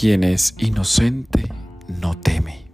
Quien es inocente no teme.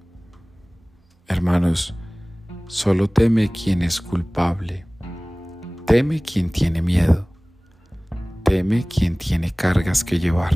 Hermanos, solo teme quien es culpable. Teme quien tiene miedo. Teme quien tiene cargas que llevar.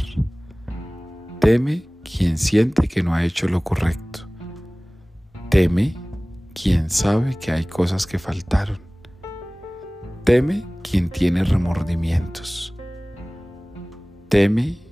Teme quien siente que no ha hecho lo correcto. Teme quien sabe que hay cosas que faltaron. Teme quien tiene remordimientos. Teme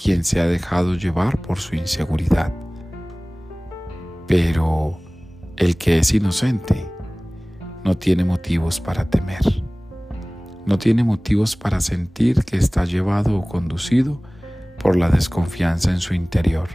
quien se ha dejado llevar por su inseguridad. Pero el que es inocente no tiene motivos para temer. No tiene motivos para sentir que está llevado o conducido por la desconfianza en su interior.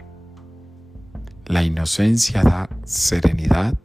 La inocencia da serenidad,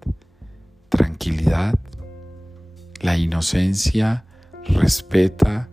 tranquilidad. La inocencia respeta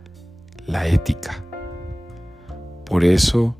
la ética. Por eso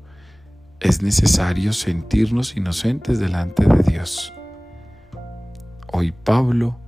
es necesario sentirnos inocentes delante de Dios. Hoy Pablo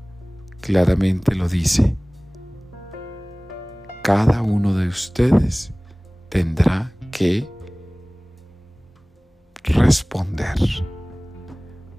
claramente lo dice. Cada uno de ustedes tendrá que responder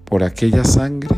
por aquella sangre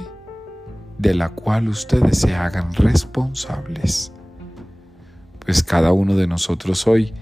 de la cual ustedes se hagan responsables. Pues cada uno de nosotros hoy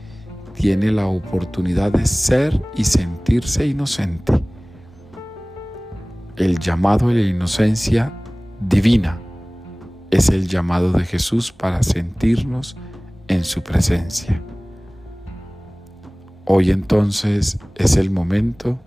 tiene la oportunidad de ser y sentirse inocente. El llamado de la inocencia divina es el llamado de Jesús para sentirnos en su presencia. Hoy entonces es el momento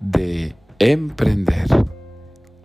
de emprender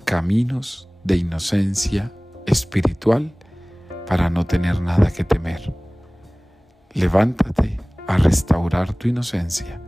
caminos de inocencia espiritual para no tener nada que temer. Levántate a restaurar tu inocencia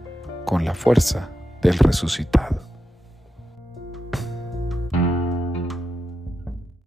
con la fuerza del resucitado.